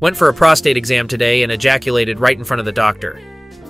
Went for a prostate exam today and ejaculated right in front of the doctor.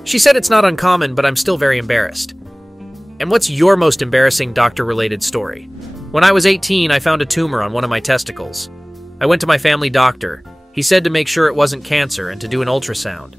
She said it's not uncommon, but I'm still very embarrassed. And what's your most embarrassing doctor related story? When I was 18, I found a tumor on one of my testicles. I went to my family doctor. He said to make sure it wasn't cancer and to do an ultrasound.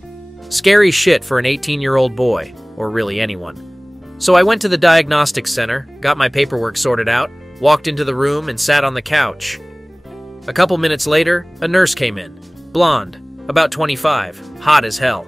Scary shit for an 18 year old boy, or really anyone. So I went to the diagnostics center, got my paperwork sorted out, walked into the room, and sat on the couch. A couple minutes later, a nurse came in. Blonde, about 25, hot as hell.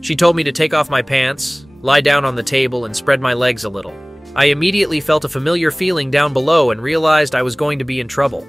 She told me to take off my pants, lie down on the table, and spread my legs a little. I immediately felt a familiar feeling down below and realized I was going to be in trouble.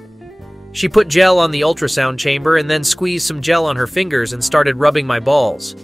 She put gel on the ultrasound chamber and then squeezed some gel on her fingers and started rubbing my balls.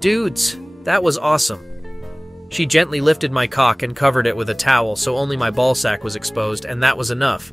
Dudes, that was awesome. She gently lifted my cock and covered it with a towel so only my ballsack was exposed, and that was enough.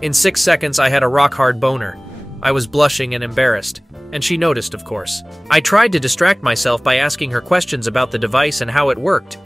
In six seconds, I had a rock hard boner. I was blushing and embarrassed, and she noticed, of course. I tried to distract myself by asking her questions about the device and how it worked.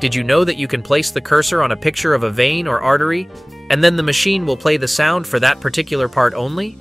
Did you know that you can place the cursor on a picture of a vein or artery, and then the machine will play the sound for that particular part only?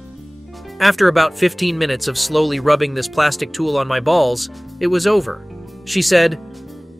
After about 15 minutes of slowly rubbing this plastic tool on my balls, it was over. She said,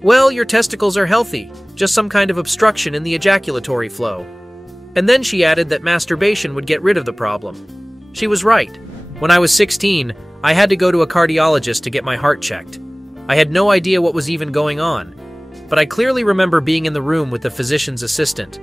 Well, your testicles are healthy, just some kind of obstruction in the ejaculatory flow. And then she added that masturbation would get rid of the problem. She was right. When I was 16, I had to go to a cardiologist to get my heart checked. I had no idea what was even going on, but I clearly remember being in the room with the physician's assistant.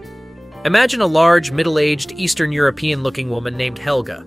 Imagine a large, middle aged, Eastern European looking woman named Helga.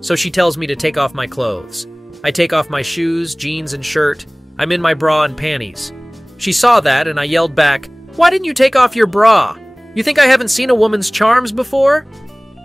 So she tells me to take off my clothes. I take off my shoes, jeans, and shirt. I'm in my bra and panties. She saw that, and I yelled back, Why didn't you take off your bra? You think I haven't seen a woman's charms before?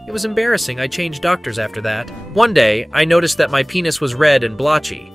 It was embarrassing. I changed doctors after that. One day, I noticed that my penis was red and blotchy.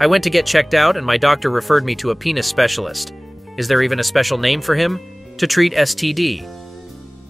I went to get checked out, and my doctor referred me to a penis specialist. Is there even a special name for him? To treat STD.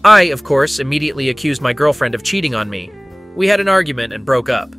I, of course, immediately accused my girlfriend of cheating on me. We had an argument and broke up.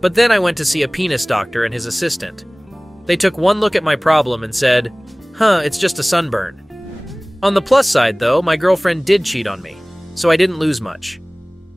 But then I went to see a penis doctor and his assistant. They took one look at my problem and said, Huh, it's just a sunburn. On the plus side, though, my girlfriend did cheat on me, so I didn't lose much.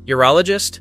Urologist?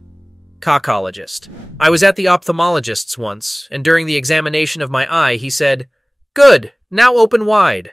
Cockologist. I was at the ophthalmologist's once, and during the examination of my eye, he said, Good, now open wide.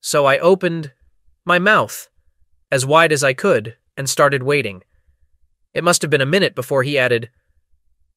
So I opened my mouth as wide as I could and started waiting. It must have been a minute before he added,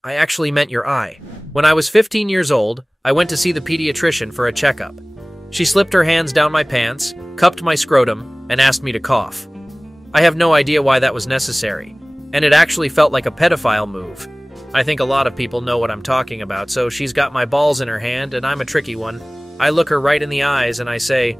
I actually meant your eye. When I was 15 years old, I went to see the pediatrician for a checkup. She slipped her hands down my pants, cupped my scrotum, and asked me to cough. I have no idea why that was necessary and it actually felt like a pedophile move. I think a lot of people know what I'm talking about, so she's got my balls in her hand, and I'm a tricky one. I look her right in the eyes and I say,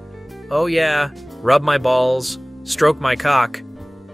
Oh yeah, rub my balls, stroke my cock.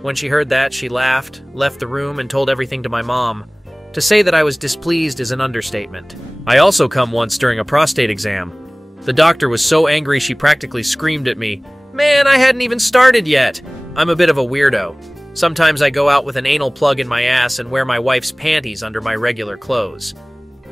When she heard that, she laughed, left the room, and told everything to my mom. To say that I was displeased is an understatement. I also come once during a prostate exam. The doctor was so angry she practically screamed at me, Man, I hadn't even started yet! I'm a bit of a weirdo. Sometimes I go out with an anal plug in my ass and wear my wife's panties under my regular clothes.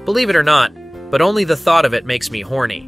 Believe it or not, but only the thought of it makes me horny.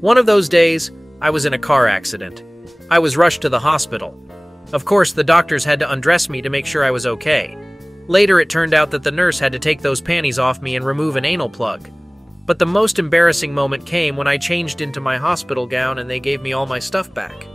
One of those days, I was in a car accident. I was rushed to the hospital. Of course, the doctors had to undress me to make sure I was okay. Later, it turned out that the nurse had to take those panties off me and remove an anal plug. But the most embarrassing moment came when I changed into my hospital gown and they gave me all my stuff back.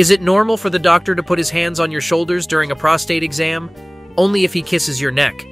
Is it normal for the doctor to put his hands on your shoulders during a prostate exam? Only if he kisses your neck.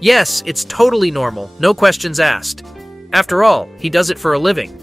Yes, it's totally normal, no questions asked. After all, he does it for a living.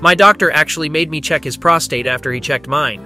My doctor actually made me check his prostate after he checked mine.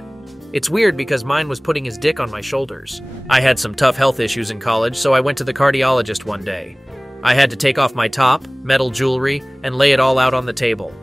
It's weird because mine was putting his dick on my shoulders. I had some tough health issues in college, so I went to the cardiologist one day. I had to take off my top, metal jewelry, and lay it all out on the table.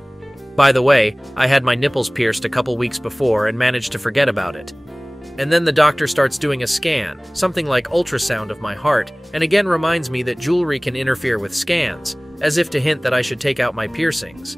By the way, I had my nipples pierced a couple weeks before and managed to forget about it. And then the doctor starts doing a scan, something like ultrasound of my heart, and again reminds me that jewelry can interfere with scans, as if to hint that I should take out my piercings.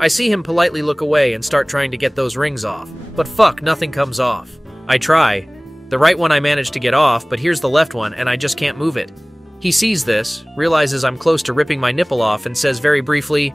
I see him politely look away and start trying to get those rings off, but fuck, nothing comes off. I try. The right one I manage to get off, but here's the left one and I just can't move it. He sees this, realizes I'm close to ripping my nipple off, and says very briefly,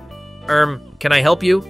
Erm, can I help you?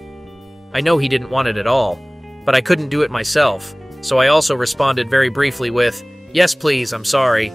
I know he didn't want it at all, but I couldn't do it myself, so I also responded very briefly with, Yes, please, I'm sorry.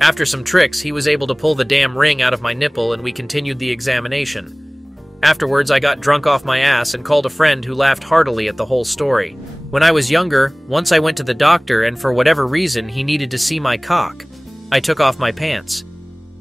After some tricks, he was able to pull the damn ring out of my nipple and we continued the examination. Afterwards, I got drunk off my ass and called a friend who laughed heartily at the whole story. When I was younger, once I went to the doctor and for whatever reason he needed to see my cock. I took off my pants.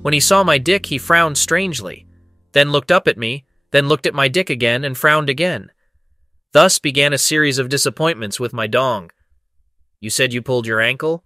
When he saw my dick, he frowned strangely, then looked up at me, then looked at my dick again and frowned again. Thus began a series of disappointments with my dong. You said you pulled your ankle?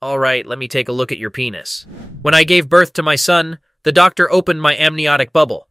All right, let me take a look at your penis. When I gave birth to my son, the doctor opened my amniotic bubble.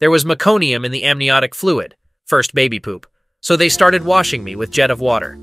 There was meconium in the amniotic fluid, first baby poop, so they started washing me with jet of water.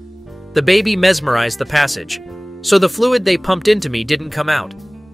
The baby mesmerized the passage, so the fluid they pumped into me didn't come out.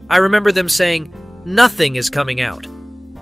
I remember them saying, nothing is coming out.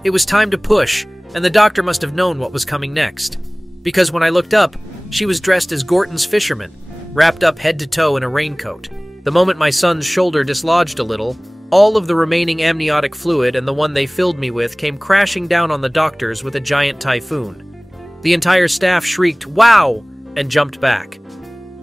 It was time to push, and the doctor must have known what was coming next. Because when I looked up, she was dressed as Gorton's fisherman, wrapped up head to toe in a raincoat. The moment my son's shoulder dislodged a little, all of the remaining amniotic fluid and the one they filled me with came crashing down on the doctors with a giant typhoon. The entire staff shrieked, Wow! and jumped back.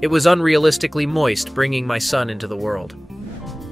It was unrealistically moist bringing my son into the world.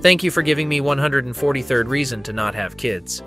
Thank you for giving me 143rd reason to not have kids.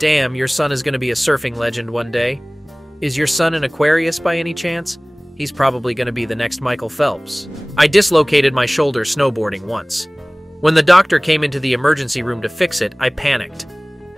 Damn, your son is going to be a surfing legend one day. Is your son an Aquarius by any chance? He's probably going to be the next Michael Phelps. I dislocated my shoulder snowboarding once. When the doctor came into the emergency room to fix it, I panicked.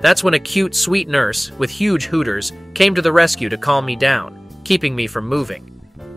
That's when a cute, sweet nurse, with huge hooters, came to the rescue to calm me down, keeping me from moving.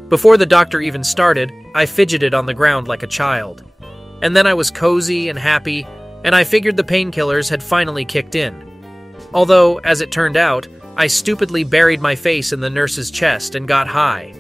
Before the doctor even started, I fidgeted on the ground like a child. And then I was cozy and happy, and I figured the painkillers had finally kicked in. Although, as it turned out, I stupidly buried my face in the nurse's chest and got high,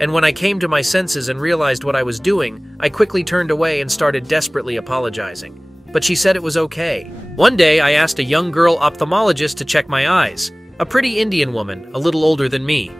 and when I came to my senses and realized what I was doing, I quickly turned away and started desperately apologizing. But she said it was okay. One day, I asked a young girl ophthalmologist to check my eyes, a pretty Indian woman, a little older than me.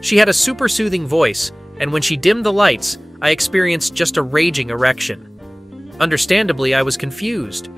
She had a super soothing voice, and when she dimmed the lights, I experienced just a raging erection. Understandably, I was confused.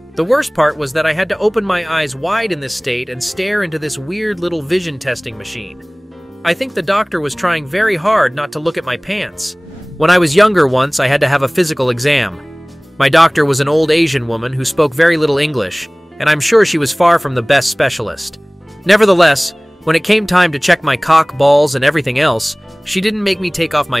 The worst part was that I had to open my eyes wide in this state and stare into this weird little vision testing machine. I think the doctor was trying very hard not to look at my pants. When I was younger once, I had to have a physical exam. My doctor was an old Asian woman who spoke very little English, and I'm sure she was far from the best specialist. Nevertheless, when it came time to check my cock, balls, and everything else, she didn't make me take off my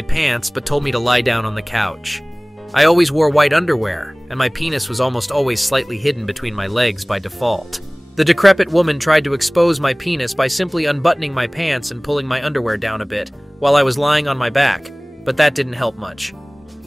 pants but told me to lie down on the couch. I always wore white underwear, and my penis was almost always slightly hidden between my legs by default. The decrepit woman tried to expose my penis by simply unbuttoning my pants and pulling my underwear down a bit while I was lying on my back, but that didn't help much.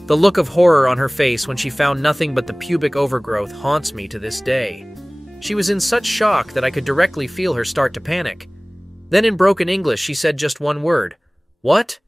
The look of horror on her face when she found nothing but the pubic overgrowth haunts me to this day. She was in such shock that I could directly feel her start to panic. Then in broken English, she said just one word. What?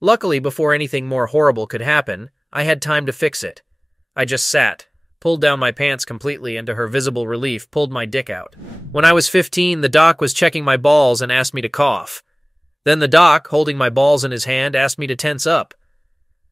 Luckily, before anything more horrible could happen, I had time to fix it. I just sat, pulled down my pants completely and to her visible relief, pulled my dick out. When I was 15, the doc was checking my balls and asked me to cough. Then the doc, holding my balls in his hand, asked me to tense up.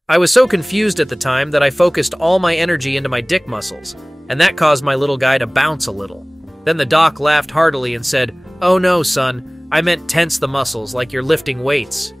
I was so confused at the time that I focused all my energy into my dick muscles, and that caused my little guy to bounce a little. Then the doc laughed heartily and said, Oh no, son, I meant tense the muscles like you're lifting weights.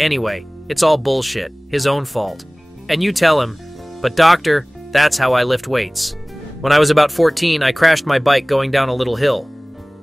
Anyway, it's all bullshit, his own fault. And you tell him, but doctor, that's how I lift weights. When I was about 14, I crashed my bike going down a little hill.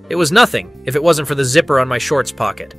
It was nothing if it wasn't for the zipper on my shorts pocket.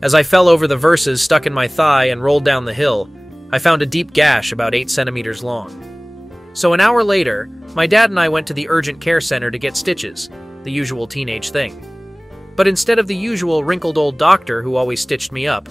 As I fell over the verses stuck in my thigh and rolled down the hill, I found a deep gash about 8 centimeters long. So an hour later, my dad and I went to the urgent care center to get stitches, the usual teenage thing. But instead of the usual wrinkled old doctor who always stitched me up,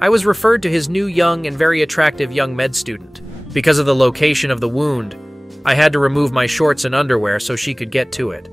I was referred to his new young and very attractive young med student. Because of the location of the wound, I had to remove my shorts and underwear so she could get to it.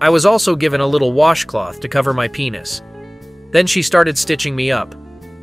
I was also given a little washcloth to cover my penis. Then she started stitching me up,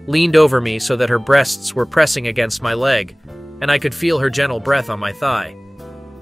leaned over me so that her breasts were pressing against my leg, and I could feel her gentle breath on my thigh.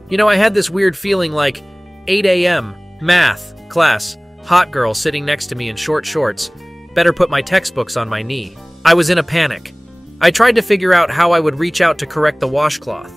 You know, I had this weird feeling like 8 a.m., math, class, hot girl sitting next to me in short shorts, better put my textbooks on my knee. I was in a panic. I tried to figure out how I would reach out to correct the washcloth.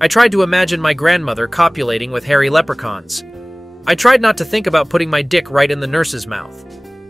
I tried to imagine my grandmother copulating with hairy leprechauns. I tried not to think about putting my dick right in the nurse's mouth,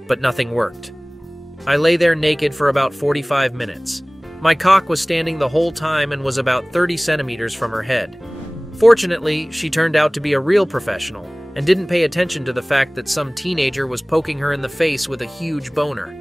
but nothing worked. I lay there naked for about 45 minutes. My cock was standing the whole time and was about 30 centimeters from her head. Fortunately, she turned out to be a real professional and didn't pay attention to the fact that some teenager was poking her in the face with a huge boner.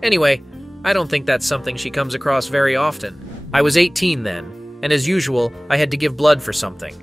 Anyway, I don't think that's something she comes across very often. I was 18 then, and as usual, I had to give blood for something.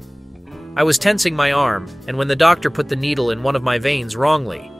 I was tensing my arm, and when the doctor put the needle in one of my veins wrongly,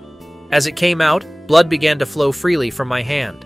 as it came out, blood began to flow freely from my hand.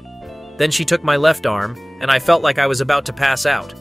Then she took my left arm, and I felt like I was about to pass out.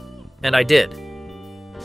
And I did.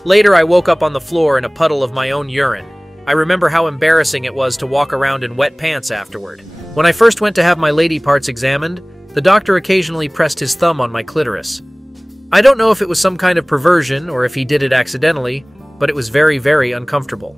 Later, I woke up on the floor in a puddle of my own urine. I remember how embarrassing it was to walk around in wet pants afterward. When I first went to have my lady parts examined, the doctor occasionally pressed his thumb on my clitoris. I don't know if it was some kind of perversion or if he did it accidentally, but it was very, very uncomfortable.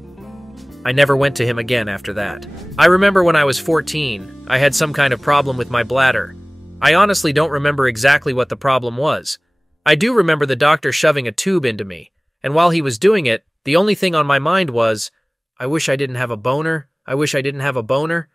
I never went to him again after that. I remember when I was 14, I had some kind of problem with my bladder. I honestly don't remember exactly what the problem was. I do remember the doctor shoving a tube into me, and while he was doing it, the only thing on my mind was, I wish I didn't have a boner, I wish I didn't have a boner.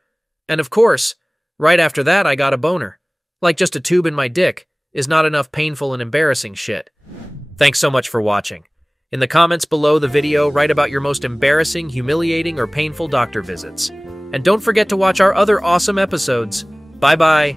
And of course, right after that, I got a boner. Like just a tube in my dick is not enough painful and embarrassing shit. Thanks so much for watching. In the comments below the video, write about your most embarrassing, humiliating, or painful doctor visits. And don't forget to watch our other awesome episodes. Bye bye.